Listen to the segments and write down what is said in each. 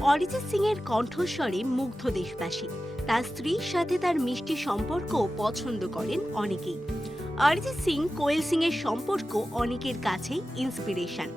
অরিজিৎ সিং এর কণ্ঠস্বরে মুগ্ধ দেশবাসী। তার স্ত্রীর সাথে তার মিষ্টি সম্পর্ক পছন্দ করেন অনেকেই। অরিজিৎ সিং কোয়েল সিং এর সম্পর্ক অনেকের কাছেই ইন্সপিরেশন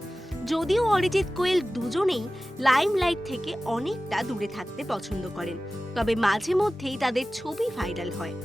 যদিও অরিজিৎ কোয়েল দুজনেই লাইমলাইট থেকে অনেকটা দূরে থাকতে পছন্দ করেন, তবে মাঝে মধ্যেই তাদের ছবি ভাইরাল হয়।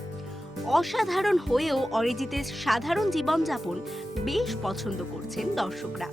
অসাধারণ হয়েও অরিজিতের সাধারণ জীবনযাপন বেশ পছন্দ করছেন দর্শকরা।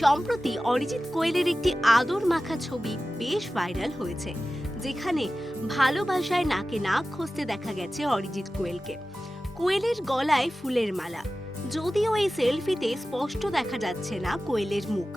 সম্প্রতি অরিজিৎ কোয়েলের একটি আদর মাখা ছবি বেশ ভাইরাল হয়েছে, যেখানে ভালোবাসায় নাকে নাক খসতে দেখা গেছে অরিজিৎ কোয়েলকে। কোয়েলের গলায় ফুলের মালা, যদিও এই সেলফিতে স্পষ্ট দেখা যাচ্ছে না কোয়েলের মুখ।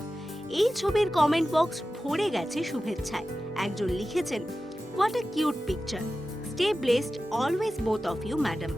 এই ছবির কমেন্ট বক্স ভরে গেছে শুভেচ্ছায়। একজন লিখেছেন what a cute picture stay blessed always both of you madam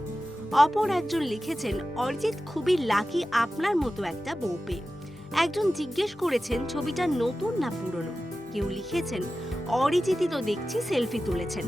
অপর একজন লিখেছেন, অরিজিৎ খুবই লাকি আপনার মতো একটা বউ পেয়ে। একজন জিজ্ঞেস করেছেন, ছবিটা নতুন না পুরনো? কেউ লিখেছেন, অরিজিৎই তো দেখছি সেলফি তুলেছেন।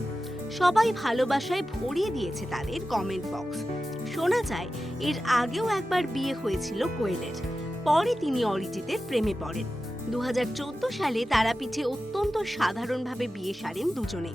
সবাই ভালোবাসায় ভরিয়ে দিয়েছে তাদের কমেন্ট বক্স শোনা যায়, এর আগেও একবার বিয়ে হয়েছিল কোয়েলের। পরে তিনি অরিজিতের প্রেমে পড়েন। দু হাজার চোদ্দ সালে তারাপীঠে অত্যন্ত সাধারণভাবে বিয়ে সারেন দুজনে।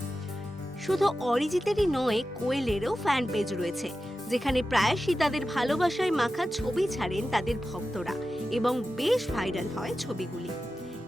শুধু অরিজিতেরই নয়, কোয়েলেরও ফ্যান পেজ রয়েছে। যেখানে প্রায়শই তাদের ভালোবাসায় মাখা ছবি ছাড়েন তাদের ভক্তরা এবং বেশ ভাইরাল হয় ছবিগুলি।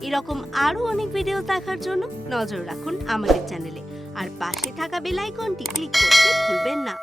এরকম আরও অনেক ভিডিও দেখার জন্য নজর রাখুন আমাদের চ্যানেলে। আর পাশে থাকা বেল আইকনটি ক্লিক করতে ভুলবেন না।